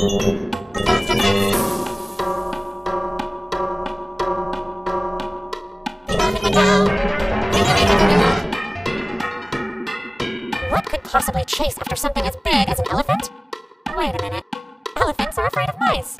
What could possibly chase after something as big as an elephant? Wait a minute. Elephants are afraid of mice.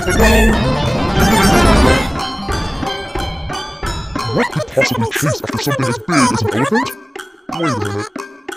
What could possibly chase after something as big as an elephant? Wait a minute.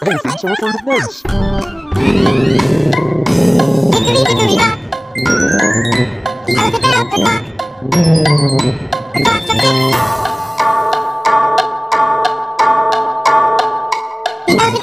Elephants are afraid of mice.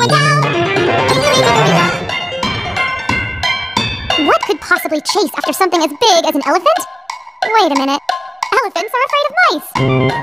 Could possibly chase after something as big as an elephant? Wait a minute. Elephants are afraid of mice.